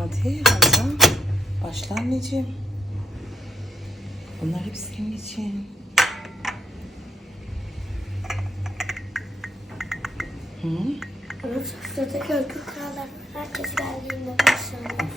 Hadi Hamza. Başla anneciğim. Bunlar hep senin için. Hı? Ama sofrada görgü kurallar var. Herkes geldiğinde başlanıyor.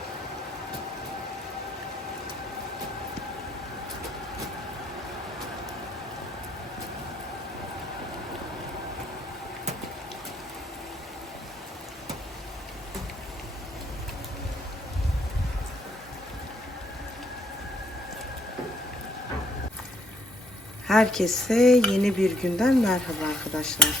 Herkese yeni bir günden merhaba arkadaşlar.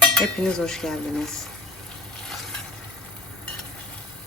Hepiniz hoş geldiniz.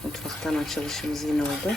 Mutfaktan açılışımız yine oldu.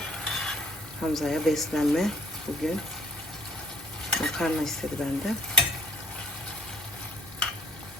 Hamza'ya beslenme bugün. Makarna istedi benden.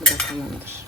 Bu da tamamdır.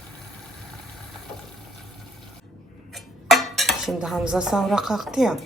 Şimdi Hamza sahura kalktı ya.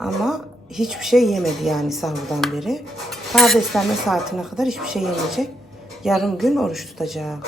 Ama hiçbir şey yemedi yani sahurdan beri. Ta beslenme saatine kadar hiçbir şey yemeyecek. Yarım gün oruç tutacak.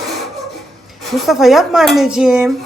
Mustafa yapma anneciğim.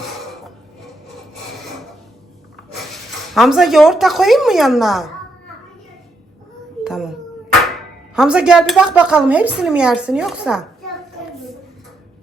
Hamza yoğurt da koyayım mı yanına? Tamam. Hamza gel bir bak bakalım hepsini mi yersin yoksa?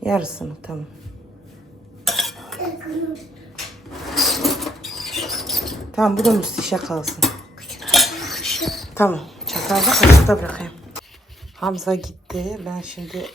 Yarısını tamam. Tamam bu da Mustişe kalsın. Tamam. Çatalda kaşıkta bırakayım. Hamza gitti. Ben şimdi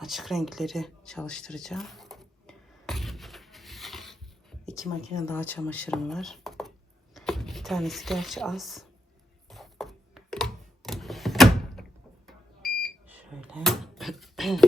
açık renkleri çalıştıracağım. İki makine daha çamaşırım var. Bir tanesi gerçi az. Şöyle.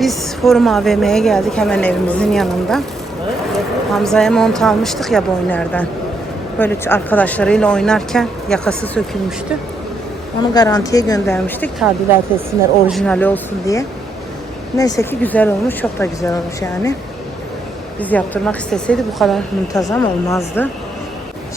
Biz Forum AVM'ye geldik hemen evimizin yanında. Hamza'ya mont almıştık ya boynerden. Böyle arkadaşlarıyla oynarken yakası sökülmüştü. Onu garantiye göndermiştik. Tadilat etsinler orijinali olsun diye. Neyse ki güzel olmuş. Çok da güzel olmuş yani. Biz yaptırmak isteseydik bu kadar muntazam olmazdı.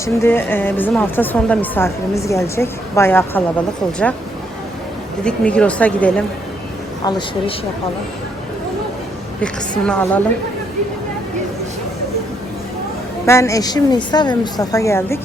Şimdi e, bizim hafta sonunda misafirimiz gelecek. Bayağı kalabalık olacak. Dedik Migros'a gidelim. Alışveriş yapalım. Bir kısmını alalım. Ben eşim Nisa ve Mustafa geldik.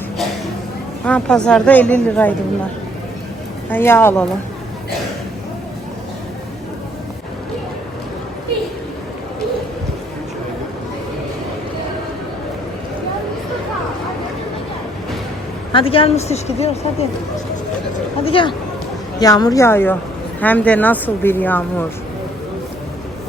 Ha pazarda 50 liraydı bunlar. Ha, yağ alalım. Hadi gel Mustiş gidiyoruz hadi. Hadi gel. Yağmur yağıyor. Hem de nasıl bir yağmur.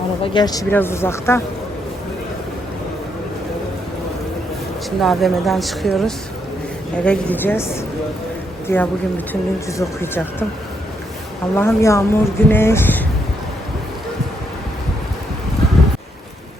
Araba gerçi biraz uzakta. Şimdi AVM'den çıkıyoruz. Eve gideceğiz. Diye bugün bütün gün cüz okuyacaktım. Allah'ım yağmur, güneş.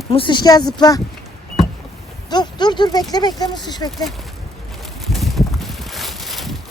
Musiş gel zıpla. Dur dur dur bekle bekle Musiş bekle.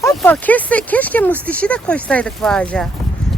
Hoppa keşke, keşke Mustiş'i de koysaydık bu ağaca.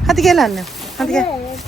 Hadi gel annem. Hadi gel. Evet.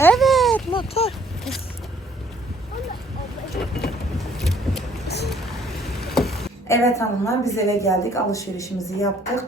Evet motor. Evet hanımlar biz eve geldik alışverişimizi yaptık.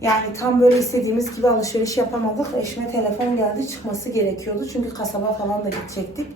Yani tam böyle istediğimiz gibi alışveriş yapamadık. Eşime telefon geldi çıkması gerekiyordu. Çünkü kasaba falan da gidecektik.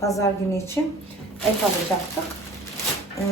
Pazar günü için et alacaktık. Ee,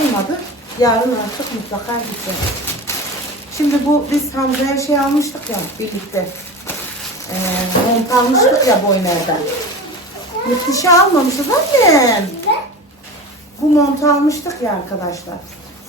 olmadı. Yarın artık mutlaka gideceğiz. Şimdi bu biz Hamza'ya şey almıştık ya birlikte. Ee, almıştık ya boynerden. Müthişi almamışız annem. Bu montu almıştık ya arkadaşlar.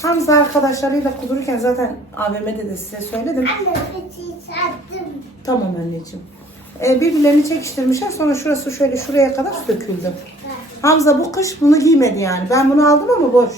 Hamza arkadaşlarıyla kudururken zaten AVM'de de size söyledim. Anne peçeyi sattım. Tamam anneciğim. Ee, birbirlerini çekiştirmişler sonra şurası şöyle şuraya kadar söküldü. Hamza bu kış bunu giymedi yani. Ben bunu aldım ama boş.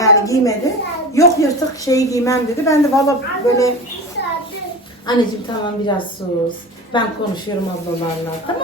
Yani giymedi. Yok yırtık şeyi giymem dedi. Ben de valla böyle Sattım. Anneciğim tamam biraz sus. Ben konuşuyorum ablalarla. Tamam.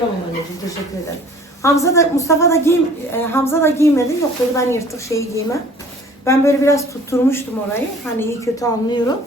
Tamam anneciğim teşekkür ederim. Hamza da Mustafa da giym e, Hamza da giymedi. Yok dedi ben yırtık şeyi giymem. Ben böyle biraz tutturmuştum orayı. Hani iyi kötü anlıyorum.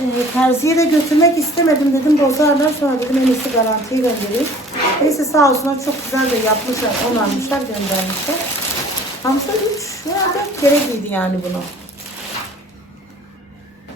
E, terziye de götürmek istemedim dedim bozarlar sonra dedim en iyisi garantiye göndereyim. Neyse sağ olsunlar çok güzel de yapmışlar onarmışlar göndermişler. Hamza 3 veya 4 kere giydi yani bunu.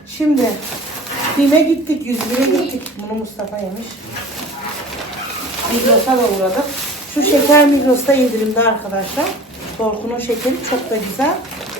Şimdi Bime gittik, 101'e gittik. Bunu Mustafa yemiş. Migros'a da uğradık. Şu şeker Migros'ta indirimde arkadaşlar. Torkunun şekeri çok da güzel.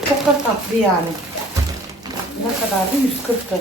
Çok da tatlı yani. Ne kadardı? 140'tı.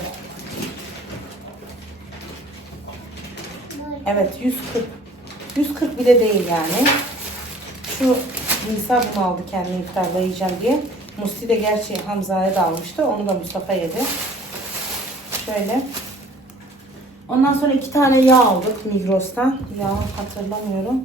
Evet 140. 140 bile değil yani. Şu Nisa bunu aldı kendi iftarda yiyeceğim diye. Musti de gerçi Hamza'ya da almıştı. Onu da Mustafa yedi. Şöyle. Ondan sonra iki tane yağ aldık Migros'tan. Yağ hatırlamıyorum.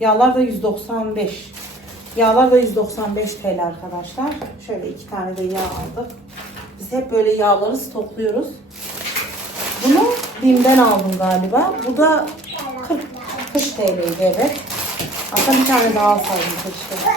Yağlar da 195. Yağlar da 195 TL arkadaşlar. Şöyle iki tane de yağ aldık. Biz hep böyle yağları stokluyoruz. Bunu Bim'den aldım galiba. Bu da 40, 40 TL'ydi evet. Aslında bir tane daha alsaydım keşke.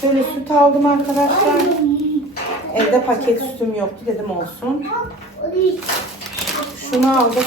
Şöyle süt aldım arkadaşlar. Evde paket sütüm yoktu dedim olsun. Şunu aldık.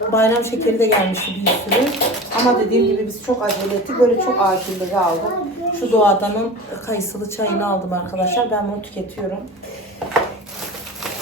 Bayram şekeri de gelmişti bir sürü. Ama dediğim gibi biz çok acele ettik. Böyle çok acilleri aldık. Şu doğadanın kayısılı çayını aldım arkadaşlar. Ben bunu tüketiyorum.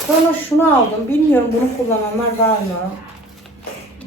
Sonra şunu aldım. Bilmiyorum bunu kullananlar var mı?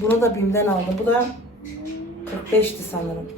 Bunu da BİM'den aldım. Bu da 45'ti sanırım.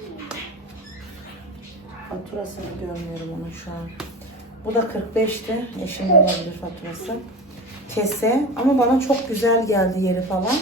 Faturasını görmüyorum onun şu an. Bu da 45'ti. Eşimde olabilir faturası. Kese. Ama bana çok güzel geldi yeri falan.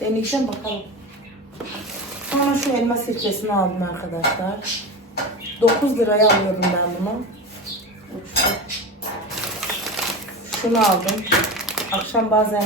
Deneyeceğim bakalım. Sonra şu elma sirkesini aldım arkadaşlar. 9 liraya alıyordum ben bunu. Şunu aldım. Akşam bazen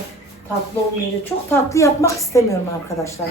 tatlı olmayınca çok tatlı yapmak istemiyorum arkadaşlar.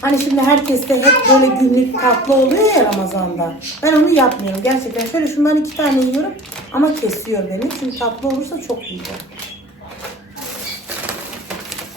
Hani şimdi herkes de hep böyle günlük tatlı oluyor ya Ramazan'da. Ben onu yapmıyorum gerçekten. Şöyle şundan iki tane yiyorum ama kesiyor beni. Çünkü tatlı olursa çok yiyeceğim.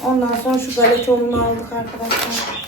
Ondan sonra şu galeta ununu aldık arkadaşlar.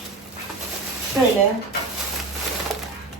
Şöyle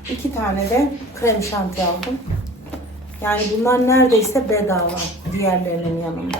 iki tane de krem şanti aldım. Yani bunlar neredeyse bedava diğerlerinin yanında.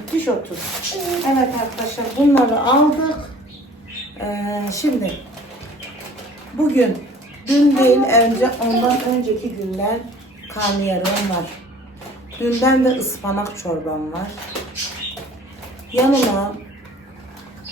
Müthiş 30. Evet arkadaşlar bunları aldık. Ee, şimdi bugün dün değil önce ondan önceki günden karnıyarığım var. Dünden de ıspanak çorbam var. Yanıma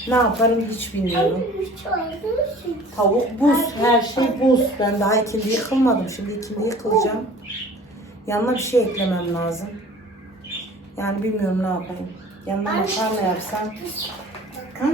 ne yaparım hiç bilmiyorum. Tavuk buz, her şey buz. Ben daha ikindi yıkılmadım. Şimdi ikindi yıkılacağım. Yanına bir şey eklemem lazım. Yani bilmiyorum ne yapayım. Yanına makarna yapsam. Ha?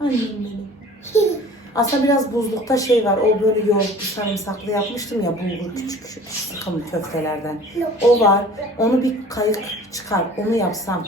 Annem benim. Aslında biraz buzlukta şey var. O böyle yoğurtlu sarımsaklı yapmıştım ya bulgur küçük sıkım köftelerden. O var. Onu bir kayık çıkar. Onu yapsam.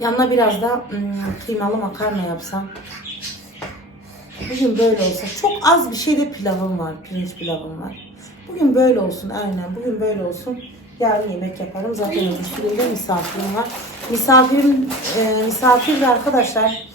Yanına biraz da hmm, kıymalı makarna yapsam. Bugün böyle olsa. Çok az bir şeyde pilavım var. Pirinç pilavım var. Bugün böyle olsun aynen. Bugün böyle olsun. Yarın yemek yaparım. Zaten de misafirim var. Misafirim, e, misafir de arkadaşlar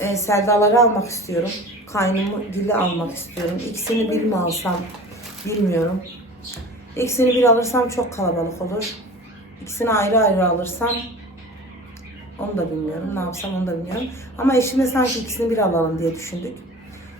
e, Seldaları almak istiyorum. Kaynımı gülü almak istiyorum. İkisini bir mi alsam bilmiyorum. İkisini bir alırsam çok kalabalık olur. İkisini ayrı ayrı alırsam onu da bilmiyorum. Ne yapsam onu da bilmiyorum. Ama eşimle sanki ikisini bir alalım diye düşündük.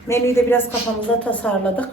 Menüyü de biraz kafamızda tasarladık.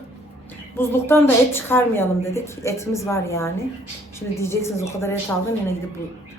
Buzluktan da et çıkarmayalım dedik. Etimiz var yani. Şimdi diyeceksiniz o kadar et aldın yine gidip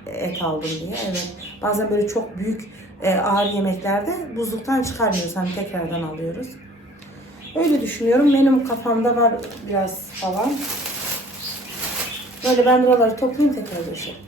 et aldım diye. Evet. Bazen böyle çok büyük e, ağır yemeklerde buzluktan çıkarmıyoruz. Hani tekrardan alıyoruz. Öyle düşünüyorum. Benim kafamda var biraz falan. Böyle ben buraları toplayayım tekrar görüşelim.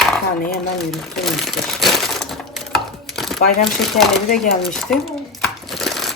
Bir tane hemen işte. Bayram şekerleri de gelmişti.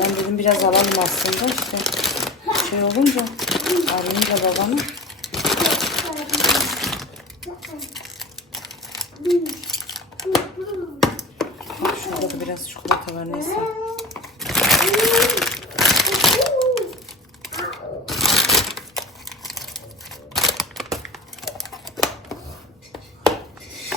Ben dedim biraz alalım aslında işte. Şey olunca arayınca babamı. Şurada da biraz çikolata var neyse.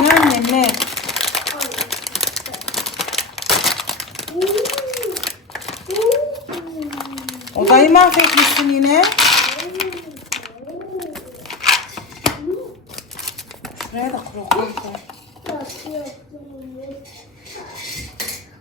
Ne anne ne? Odayı mahvetmişsin yine. Şuraya da krokon koy.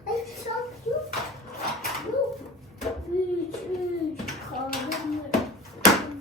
Ay çok yok. Yok. Üç, üç. Kaldım.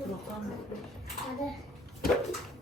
Krokon. Hadi.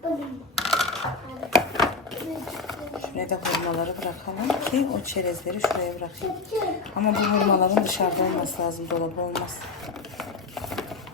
Hadi. Şuraya da hurmaları bırakalım ki o çerezleri şuraya bırakayım. Ama bu hurmaların dışarıda olması lazım. Dolabı olmaz.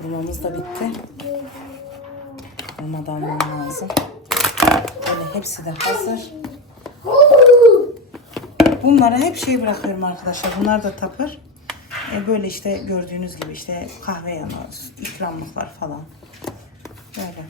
Hurmamız da bitti. Hurma da lazım. Böyle hepsi de hazır. Bunlara hep şey bırakıyorum arkadaşlar. Bunlar da tapır. E böyle işte gördüğünüz gibi işte kahve yanı, ikramlıklar falan. Böyle.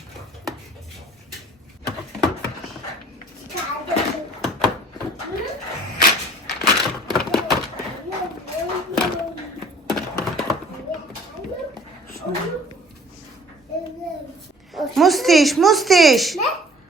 Mustiş, mustiş.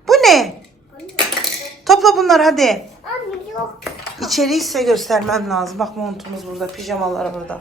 Bu ne? Topla bunları hadi. Anne yok. İçeriği size göstermem lazım. Bak montumuz burada, pijamalar burada.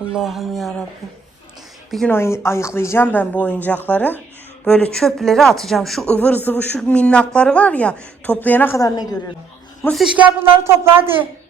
Allah'ım ya Rabbim. Bir gün ayıklayacağım ben bu oyuncakları. Böyle çöpleri atacağım. Şu ıvır zıvır şu minnakları var ya toplayana kadar ne görüyorum. Musiş gel bunları topla hadi.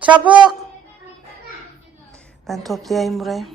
Çabuk. Ben toplayayım burayı.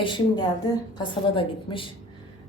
Eşim geldi. Kasaba da gitmiş.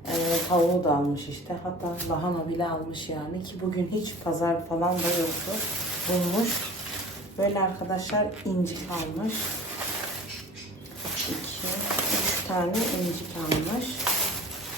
Ee, tavuğu da almış işte. Hatta lahana bile almış yani. Ki bugün hiç pazar falan da yoktu. Bulmuş. Böyle arkadaşlar incik almış. İki, üç tane incik almış.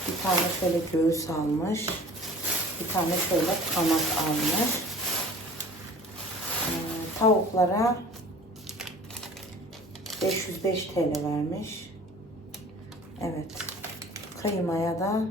Bir tane şöyle göğüs almış. Bir tane şöyle kanat almış. Ee, tavuklara 505 TL vermiş. Evet. Kıymaya da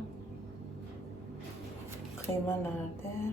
kıyma nerede?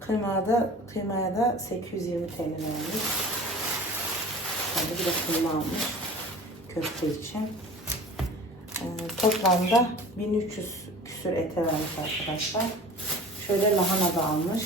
Kıymaya da, kıymaya da 820 TL vermiş. Şimdi bir de kıyma almış. Köfte için. Ee, toplamda 1300 küsür ete vermiş arkadaşlar. Şöyle lahana da almış.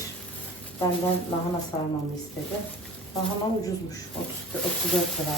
Benden lahana sarmamı istedi. Lahana ucuzmuş. 30, 34 lira.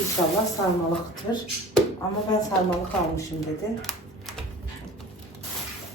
İnşallah sarmalıktır. Ama ben sarmalık almışım dedi.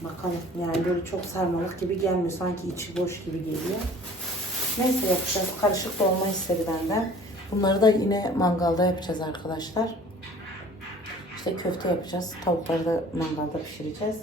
Bakalım yani böyle çok sarmalık gibi gelmiyor. Sanki içi boş gibi geliyor. Neyse yapacağız. Karışık dolma istedi benden. Bunları da yine mangalda yapacağız arkadaşlar. İşte köfte yapacağız. Tavukları da mangalda pişireceğiz.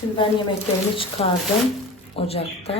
Şimdi ben yemeklerimi çıkardım ocakta.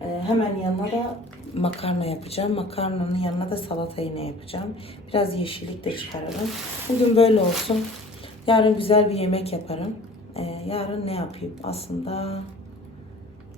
Ee, hemen yanına da makarna yapacağım. Makarnanın yanına da salata yine yapacağım. Biraz yeşillik de çıkaralım. Bugün böyle olsun. Yarın güzel bir yemek yaparım. Ee, yarın ne yapayım? Aslında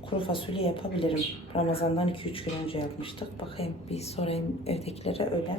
kuru fasulye yapabilirim. Ramazan'dan 2-3 gün önce yapmıştık. Bakayım bir sorayım evdekilere öyle.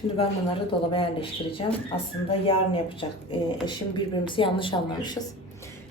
Şimdi ben bunları dolaba yerleştireceğim. Aslında yarın yapacak. Ee, eşim birbirimizi yanlış anlamışız.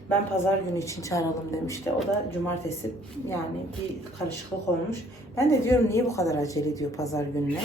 Ben pazar günü için çağıralım demişti. O da cumartesi yani bir karışıklık olmuş. Ben de diyorum niye bu kadar acele ediyor pazar gününe.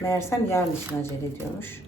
Meğersem yarın için acele ediyormuş.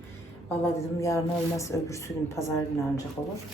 Vallahi dedim yarın olmaz öbürsü gün pazar günü ancak olur.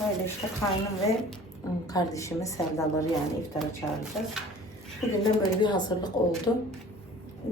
Böyle işte kaynım ve ım, kardeşimi Sevdaları yani iftara çağıracağız. Bugün de böyle bir hazırlık oldu.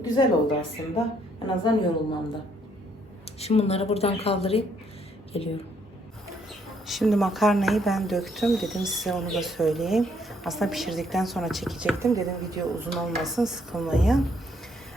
Güzel oldu aslında. En azından yorulmam da. Şimdi bunları buradan kaldırayım. Geliyorum. Şimdi makarnayı ben döktüm. Dedim size onu da söyleyeyim. Aslında pişirdikten sonra çekecektim. Dedim video uzun olmasın, sıkılmayın.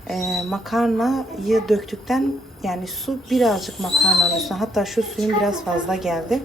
Ee, makarnayı döktükten yani su birazcık makarnanın üstüne. Hatta şu suyun biraz fazla geldi.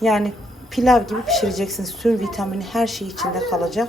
Yani pilav gibi pişireceksiniz. Tüm vitamini her şey içinde kalacak.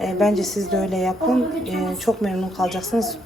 Ee, bence siz de öyle yapın. Ee, çok memnun kalacaksınız.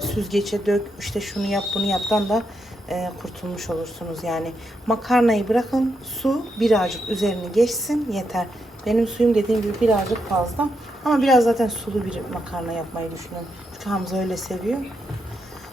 Süzgece dök, işte şunu yap, bunu yaptan da e, kurtulmuş olursunuz. Yani makarnayı bırakın, su birazcık üzerini geçsin yeter. Benim suyum dediğim gibi birazcık fazla. Ama biraz zaten sulu bir makarna yapmayı düşünüyorum. Çünkü Hamza öyle seviyor.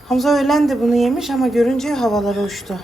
Hamza öğlen de bunu yemiş ama görünce havalara uçtu.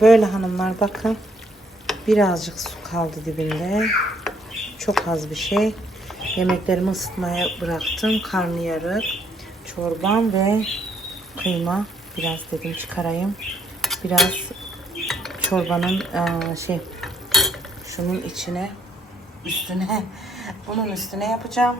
Böyle hanımlar bakın. Birazcık su kaldı dibinde. Çok az bir şey. Yemeklerimi ısıtmaya bıraktım. Karnıyarık, çorbam ve kıyma. Biraz dedim çıkarayım. Biraz çorbanın aa, şey şunun içine üstüne bunun üstüne yapacağım.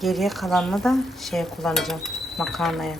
Geriye kalanını da şeye kullanacağım. Makarnaya.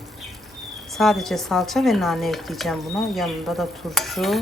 Sadece salça ve nane ekleyeceğim buna. Yanında da turşu,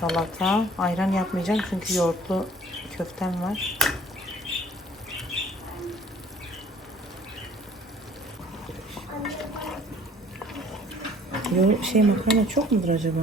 salata. Ayran yapmayacağım çünkü yoğurtlu köftem var. Yo, şey makarna çok mudur acaba?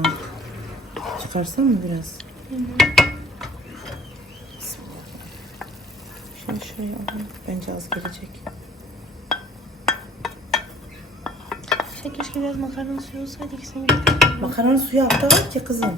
Çıkarsam mı biraz? Şunu şöyle alayım. Bence az gelecek. Şey keşke biraz makarna suyu olsaydı ikisini Makarnanın suyu altta var ki kızım.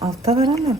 Altta var ama.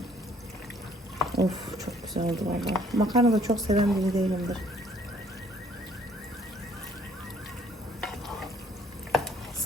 Of çok güzel oldu valla. Makarna da çok seven biri değilimdir.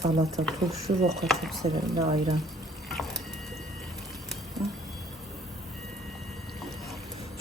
Salata, turşu, roka çok severim ve ayran.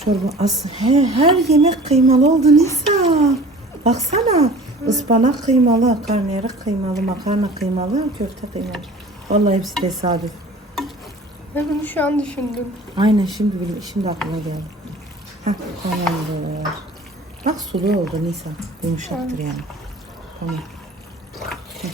Çorba as he, her yemek kıymalı oldu Nisa. Baksana. Ispanak kıymalı, karnıyarık kıymalı, makarna kıymalı, köfte kıymalı. Vallahi hepsi tesadüf. Ben bunu şu an düşündüm. Aynen şimdi şimdi aklıma geldi. Heh, tamamdır. Bak sulu oldu Nisa. Yumuşaktır yani. Tamam. Heh,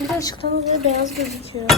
güzel. Birazcık daha beyaz gözüküyor.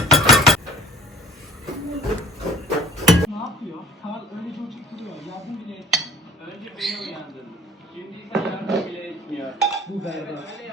Ne yapıyor? Kar öylece uçup duruyor. Yardım bile etmiyor. Önce beni uyandırdı. Şimdi ise yardım bile etmiyor. Bu berbat.